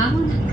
麻烦的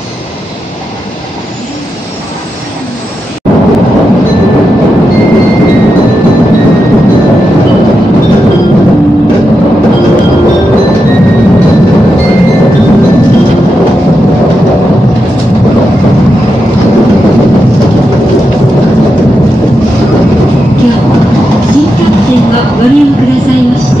券をご利用くださいまして。